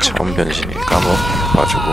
차원 변신이니까 뭐 봐주고.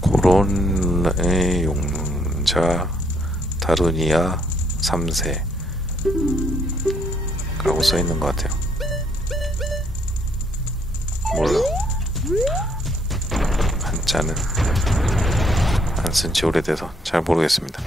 고론의 용자 다루니아 3세. 라고 써있는 것 같아요. 몰라. 한자는 안쓴 지 오래돼서 잘 모르겠습니다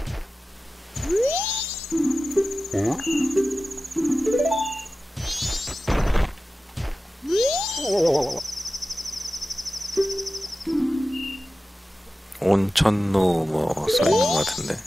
온천로 뭐 써있는 것 같은데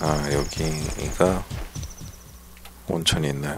아 여기가 온천이 있나요?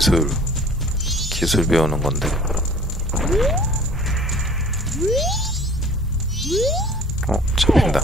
기술 기술 배우는 건데. 어 잡힌다.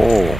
오호.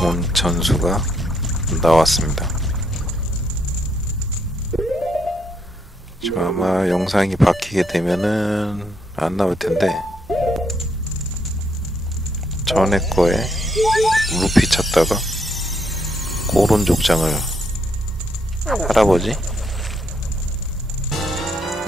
온천수가 나왔습니다. 지금 아마 영상이 바뀌게 되면은 안 나올 텐데 전에 거에 루피 찾다가 고론 족장을 할아버지?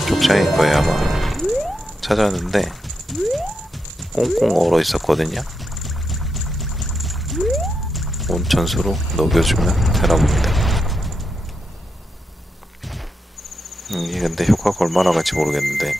족장일 거예요 아마 찾았는데 꽁꽁 얼어 있었거든요. 온천수로 녹여주면 되나 봅니다. 음, 이게 근데 효과가 얼마나 갈지 모르겠는데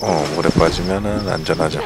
어 물에 빠지면은 안전하죠.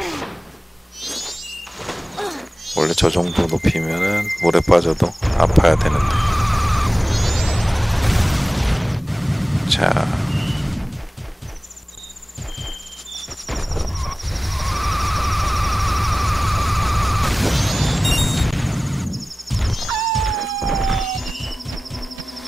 원래 저 정도 높이면은 물에 빠져도 아파야 되는데. 자.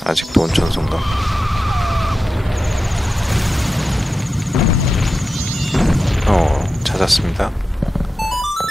아직도 온천수인가? 어 찾았습니다.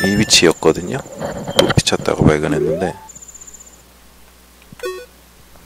이 위치였거든요. 높이 쳤다고 발견했는데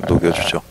녹여주죠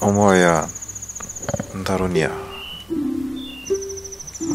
어머야, 다루니야.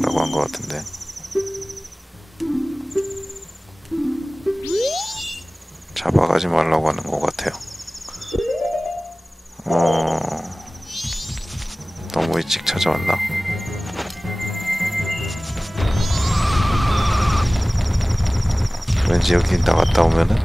라고 한 것 같은데. 잡아가지 말라고 하는 것 같아요. 어, 너무 일찍 찾아왔나? 왠지 여기 나갔다 오면은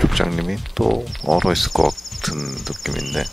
족장님이 또 얼어 있을 것 같 은 느낌인데.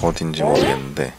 어딘지 모르겠는데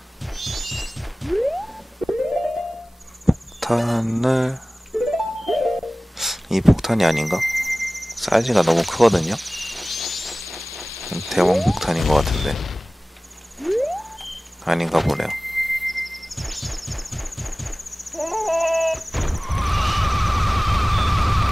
폭탄을 이 폭탄이 아닌가? 사이즈가 너무 크거든요? 대왕 폭탄인 것 같은데 아닌가 보네요.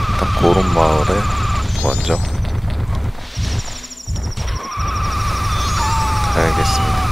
일단 고른 마을에 먼저 가야겠습니다.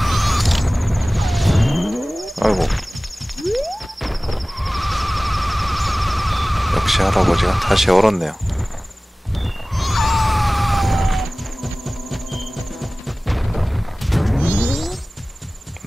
아이고. 역시 할아버지가 다시 얼었네요.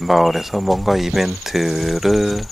마을에서 뭔가 이벤트를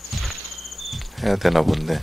해야 되나 본데.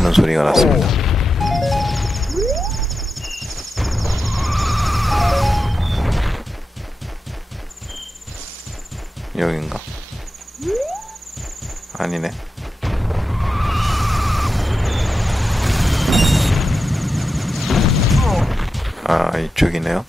닫히는 소리가 났습니다. 여긴가? 아니네. 아, 이쪽이네요.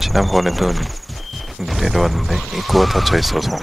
지난번에도 내려왔는데 입구가 닫혀 있어서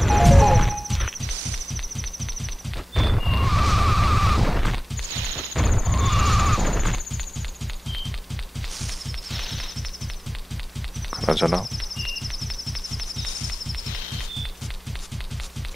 그나저나?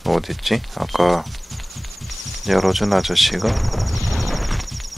어딨지? 아까 열어준 아저씨가?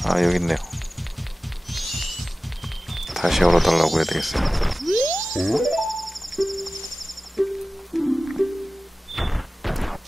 아 여기 있네요. 다시 열어달라고 해야 되겠어요.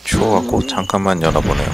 추워갖고 잠깐만 열어보네요.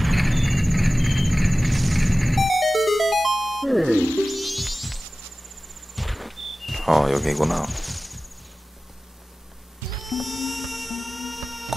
어 여기구나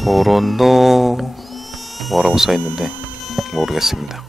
고론도 뭐라고 써있는데 모르겠습니다.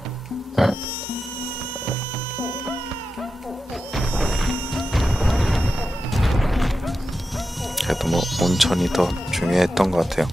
그래도 뭐 온천이 더 중요했던 것 같아요.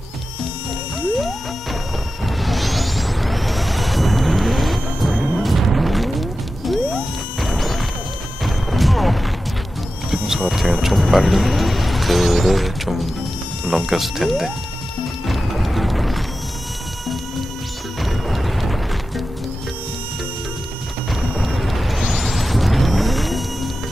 평소 같으면 좀 빨리 글을 좀 넘겼을 텐데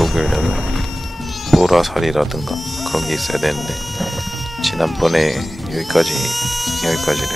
녹이려면 보라살이라든가 그런 게 있어야 되는데 지난번에 여기까지 여기까지를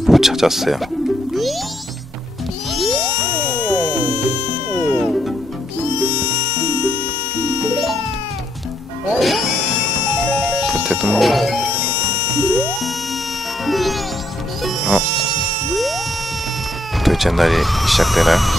못 찾았어요. 그때도 뭐 어? 둘째 날이 시작되나요?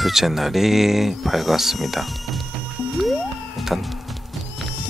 둘째 날이 밝았습니다. 일단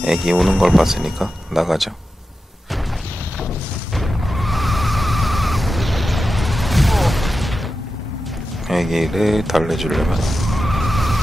애기 우는 걸 봤으니까 나가죠. 애기를 달래주려면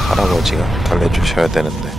할아버지가 달래주셔야 되는데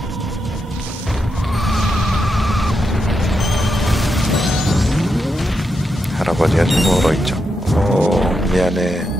할아버지가 좀 멀어있죠. 어 미안해.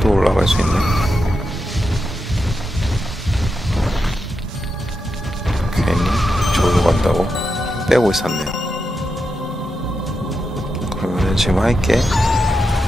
음, 이쪽도 올라갈 수 있네. 괜히 저기로 간다고 빼고 있었네요. 그러면 지금 할게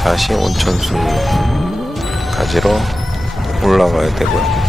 다시 온천수 가지러 올라가야 되고요.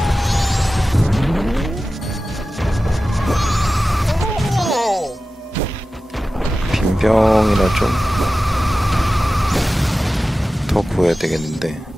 빈병이나 좀 더 구해야 되겠는데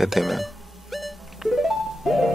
못해 되면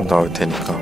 나올 테니까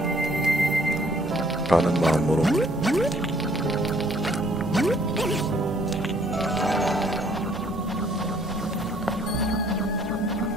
라는 마음으로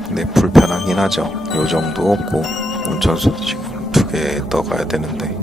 근데 불편하긴 하죠. 요정도 없고 온천수도 지금 두 개 떠가야 되는데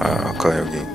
아 아까 여기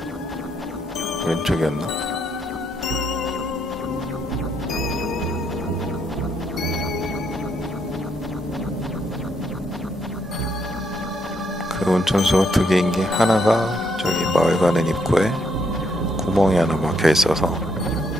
왼쪽이었나? 그 온천수가 두 개인 게 하나가 저기 마을 가는 입구에 구멍이 하나 막혀 있어서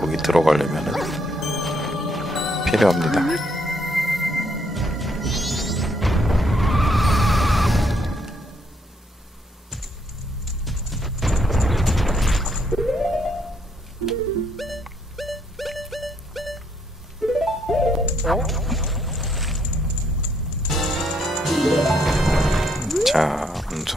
거기 들어가려면은 필요합니다.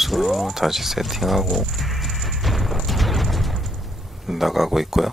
온천수 다시 세팅하고 나가고 있고요.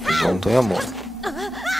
이 정도야 뭐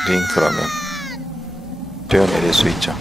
링크라면 뛰어내릴 수 있죠.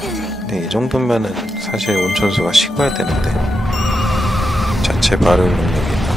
근데 이 정도면은 사실 온천수가 식어야 되는데 자체 발효 능력이 있나?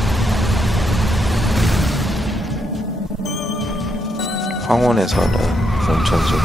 황혼에서는 온천수가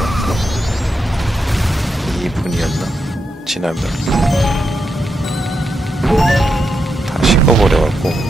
2분이었나? 지나면 다 식어버려갖고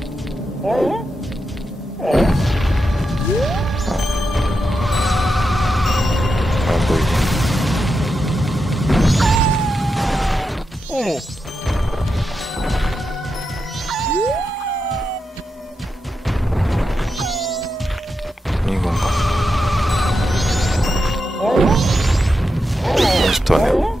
스터네요.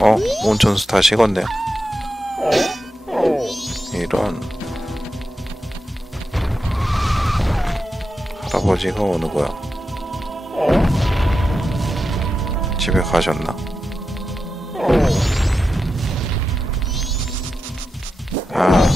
어? 온천수 다 식었네. 이런. 할아버지가 어느 거야? 집에 가셨나? 아.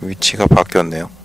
위치가 바뀌었네요.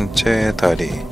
번째 다리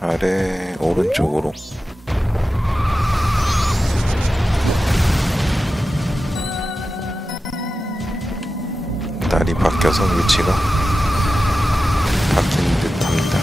아래 오른쪽으로 다리 바뀌어서 위치가 바뀐 듯합니다.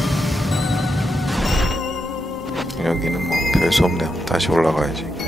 여기는 뭐 별 수 없네요. 다시 올라가야지.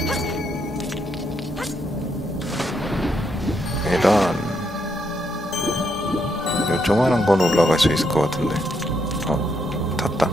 요 조만한 건 올라갈 수 있을 것 같은데. 어 탔다.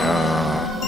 야,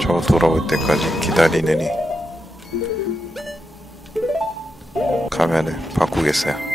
저 돌아올 때까지 기다리느니. 가면을 바꾸겠어요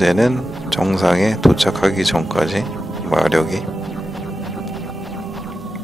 문제는 정상에 도착하기 전까지 마력이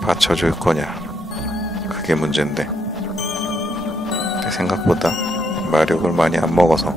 받쳐줄 거냐. 그게 문제인데. 생각보다 마력을 많이 안 먹어서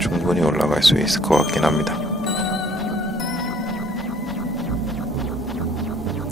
충분히 올라갈 수 있을 것 같긴 합니다.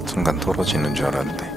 순간 떨어지는 줄 알았는데.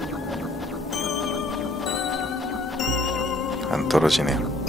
안 떨어지네요.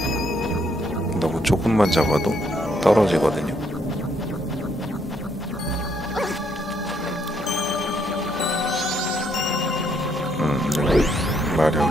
조금만 잡아도 떨어지거든요. 음, 여기 마력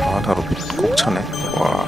하나로 꼭 차네. 와.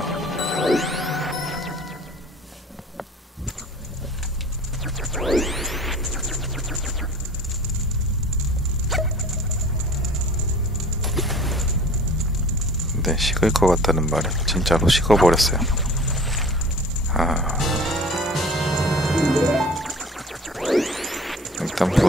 근데 식을 것 같다는 말에 진짜로 식어버렸어요.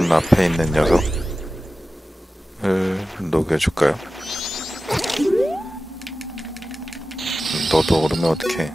문 앞에 있는 녀석을 녹여줄까요? 너도 오르면 어떡해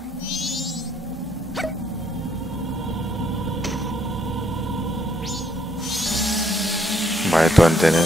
말도 안 되는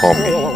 범위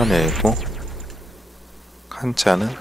읽고 한자는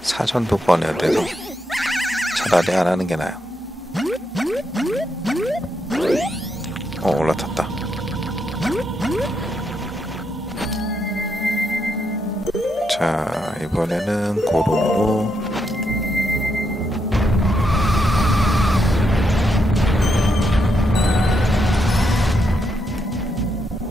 사전도 꺼내야 돼서 차라리 안 하는 게 나아요. 어 올라탔다. 자 이번에는 고론으로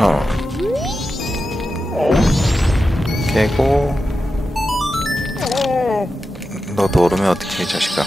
어 깨고 너도 오르면 어떻게 이 자식아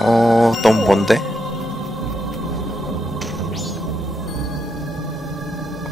어 넌 뭔데?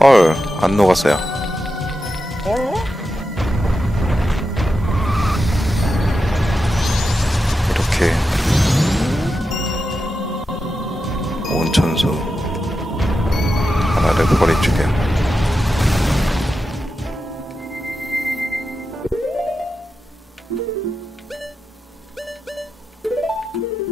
헐, 안 녹았어요.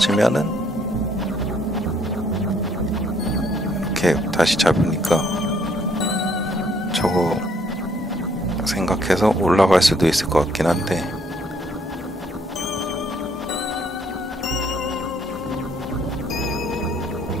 떨어지면은 이렇게 다시 잡으니까 저거 생각해서 올라갈 수도 있을 것 같긴 한데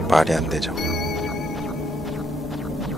말이 안 되죠.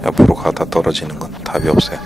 옆으로 가다 떨어지는 건 답이 없어요.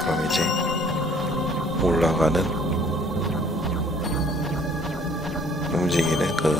그럼 이제 올라가는 그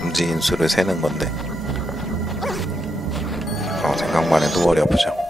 움직인 수를 세는 건데 어, 생각만 해도 머리 아프죠.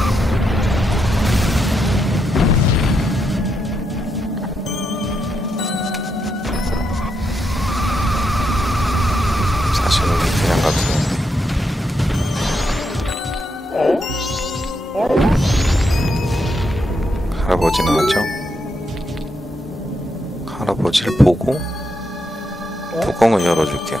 뚜껑을 열어줄게요.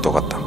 또 갔다.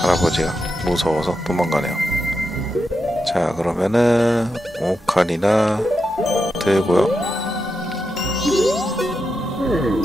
할아버지가 무서워서 도망가네요. 자, 그러면은 오칼이나 들고요. 응,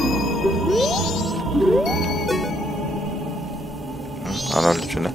안 알려주네.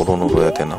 고론으로 해야 되나?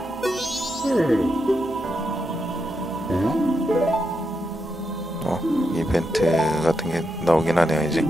어, 이벤트 같은 게 나오긴 하네요, 이제.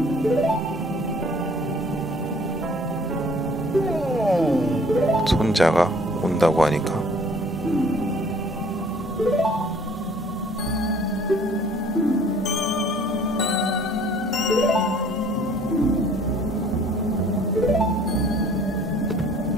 손자가 온다고 하니까.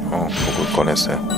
어, 북을 꺼냈어요.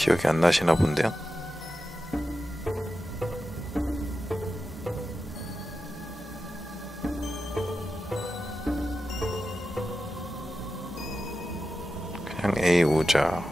기억이 안 나시나 본데요? 그냥 A 우자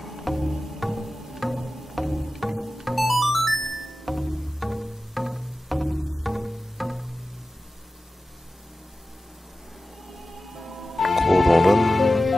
고로는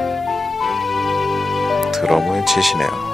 드럼을 치시네요.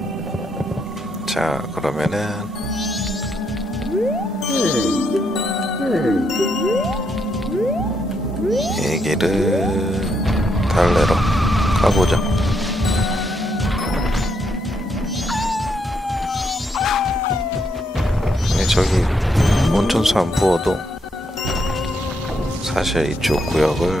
사실 이쪽 구역을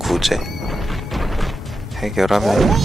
구제 해결하면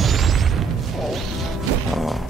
어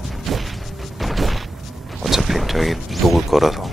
어차피 저기 녹을 거라서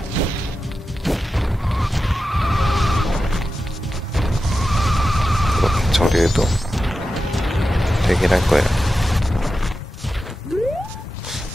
그렇게 처리해도 되긴 할 거예요.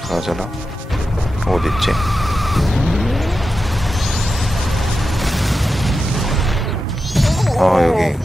그나저나 어딨지? 아 여기.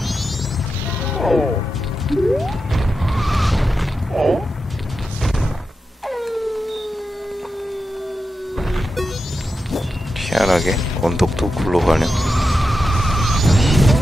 희한하게? 언덕도 굴러가는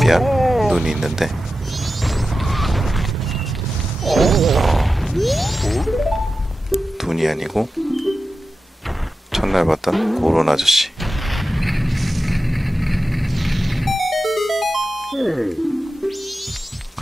희비한 눈이 있는데? 어, 눈이 아니고? 첫날 봤던 고런 아저씨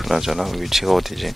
그나저나 위치가 어디지?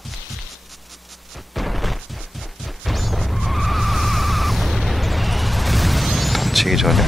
닥치기 전에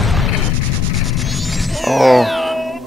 어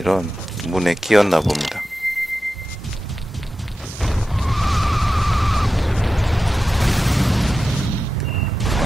이런 문에 끼었나 봅니다.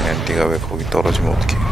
앤디가 왜 거기 떨어지면 어떡해?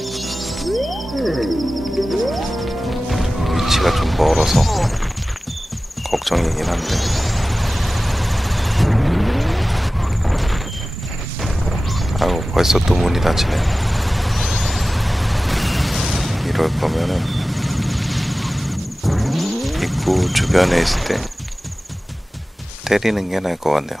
때리는 게 나을 것 같네요.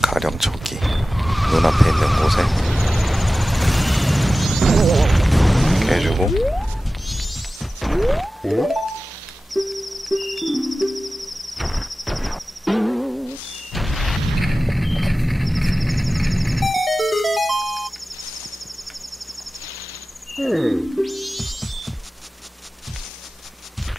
가령 저기 눈앞에 있는 곳에 깨주고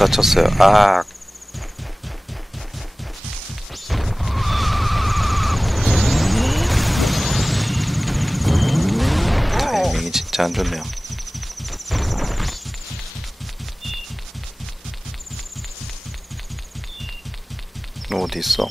닫혔어요. 아. 타이밍이 진짜 안 좋네요. 너 어디 있어?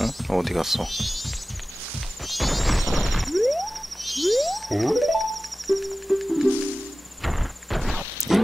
응? 어디 갔어?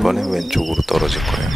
이번엔 왼쪽으로 떨어질 거예요.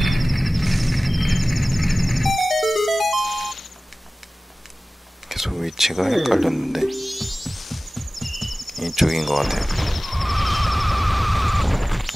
계속 위치가 헷갈렸는데 이쪽인 것 같아요.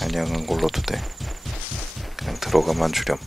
안양은 골로도 돼. 그냥 들어가만 주렴.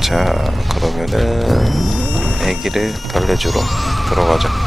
자, 그러면은 애기를 달래주러 들어가자.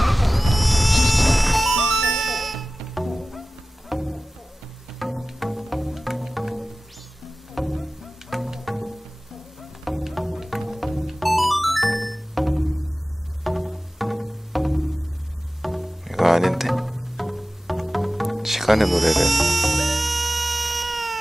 시간의 노래를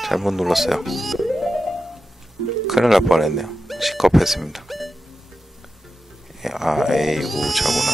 잘못 눌렀어요. 큰일 날 뻔했네요. 시겁했습니다. 예, 아, 에이구, 자구나.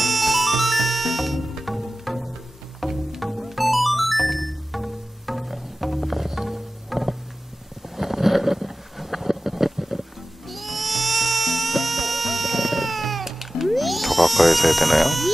더 가까이서 해야 되나요?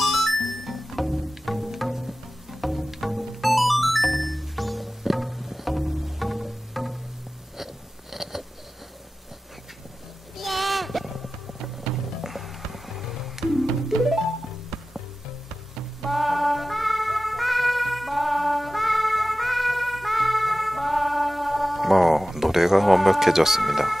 노래가 완벽해졌습니다.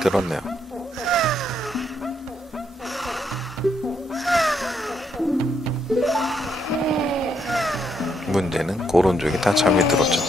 들었네요. 문제는 고론 쪽이 다 잠이 들었죠.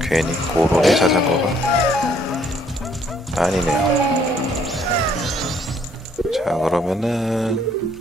괜히 고론의 자전거가 아니네요. 자 그러면은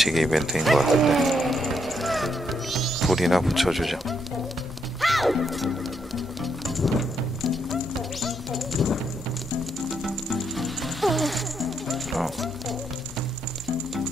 붙이기 이벤트인 것 같은데 불이나 붙여주죠. 어.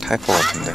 탈 것 같은데.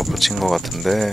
다 붙인 것 같은데.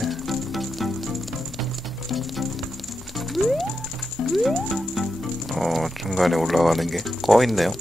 어, 중간에 올라가는 게 꺼 있네요.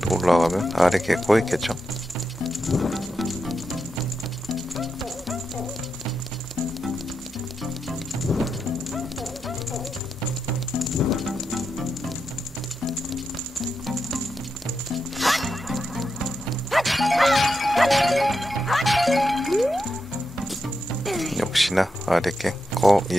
또 올라가면 아래 게 꺼 있겠죠.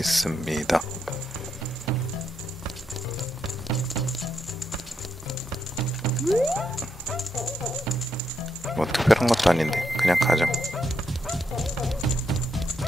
있습니다. 뭐 특별한 것도 아닌데 그냥 가죠.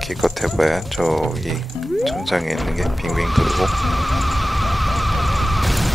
기껏 해봐야 저기 천장에 있는 게 빙빙 돌고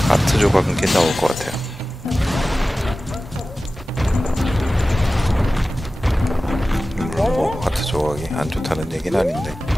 아트 조각은 꽤 나올 것 같아요. 못하는 얘기는 아닌데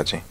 그렇게까지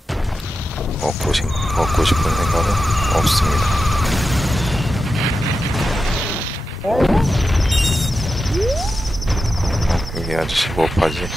얻고, 싶, 얻고 싶은 생각은 없습니다. 여기 아저씨 뭐 파지?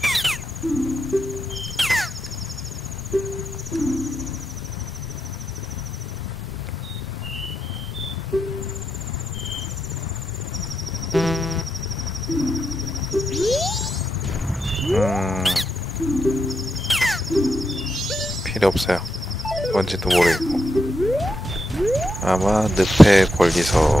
늪에 권리서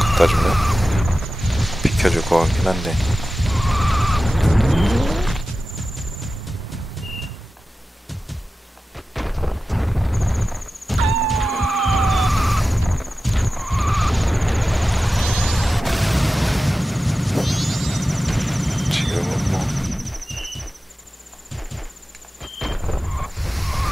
갖다 주면 비켜줄 것 같긴 한데.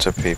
어차피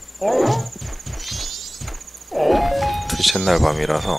두째 날 밤이라서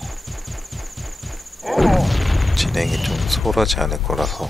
진행이 좀 소홀하지 않을 거라서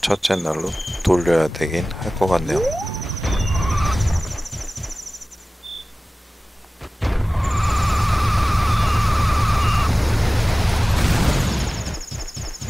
첫째 날로 돌려야 되긴 할 것 같네요.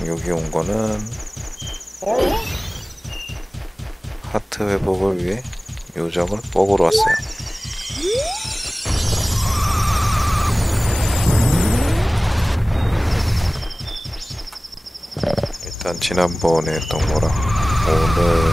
여기 온 거는 하트 회복을 위해 요정을 먹으러 왔어요. 일단 지난번에 했던 거랑 오늘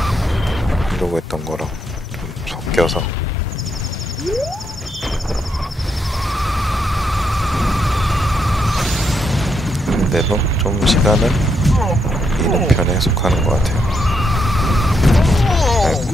하려고 했던 거랑 좀 섞여서 근데도 좀 시간은 이는 편에 속하는 것 같아요. 아이고.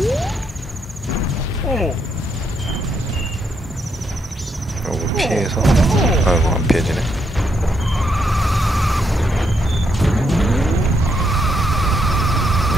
요거 피해서 아이고 안 피해지네.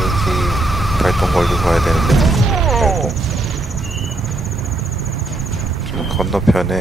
여기 발동 걸고 가야 되는데. 아이고. 좀 건너편에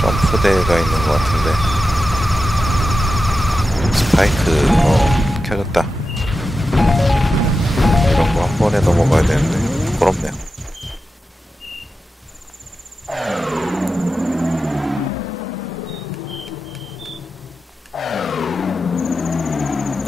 점프대가 있는 것 같은데 스파이크 어 켜졌다. 이런 거 한 번에 넘어가야 되는데. 부끄럽네요.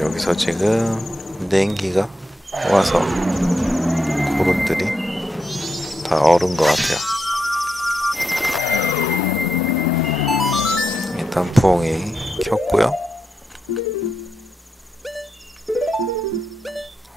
여기서 지금 냉기가 와서 고름들이 다 얼은 것 같아요. 일단 부엉이 켰고요.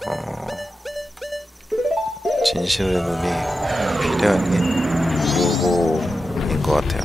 어, 진실의 눈이 필요한 게 요거인 것 같아요.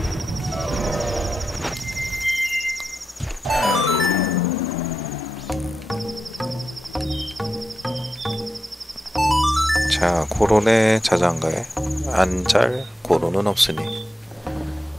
자, 고론의 자장가에 안잘 고론은 없으니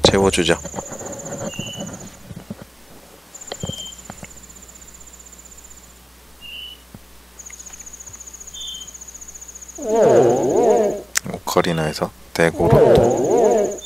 채워주죠. 대고론도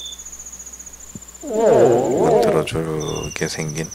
만들어주게 생긴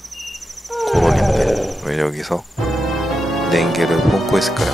고론인데 왜 여기서 냉개를 품고 있을까요?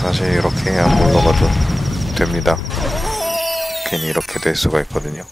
사실 이렇게 안 물러가도 됩니다. 괜히 이렇게 될 수가 있거든요.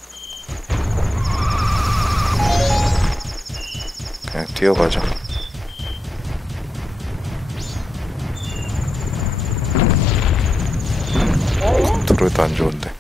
네, 그냥 뛰어가자. 컨트롤도 안 좋은데.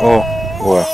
어 뭐야.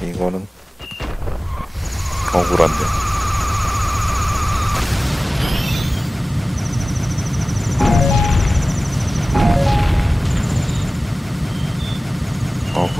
이거는 억울한데.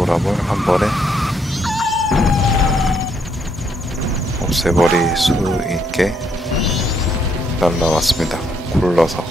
억울함을 한 번에 없애버릴 수 있게 날라왔습니다. 굴러서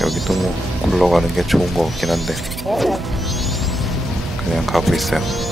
여기도 뭐 굴러가는 게 좋은 것 같긴 한데 그냥 가고 있어요.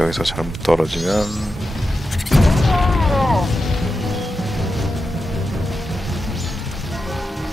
여기서 잘못 떨어지면.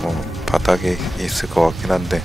뭐 바닥에 있을 것 같긴 한데.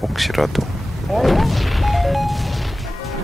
혹시라도.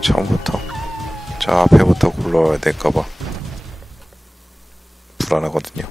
처음부터 저 앞에부터 굴러야 될까봐. 불안하거든요.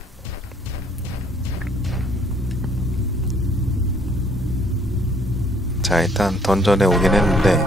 자 일단 던전에 오긴 했는데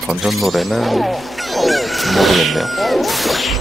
던전 노래는 모르겠네요.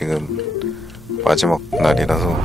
지금 마지막 날이라서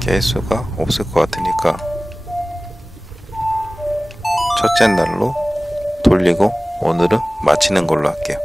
깰 수가 없을 것 같으니까 첫째 날로 돌리고 오늘은 마치는 걸로 할게요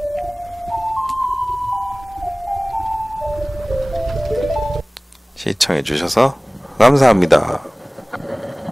시청해주셔서 감사합니다.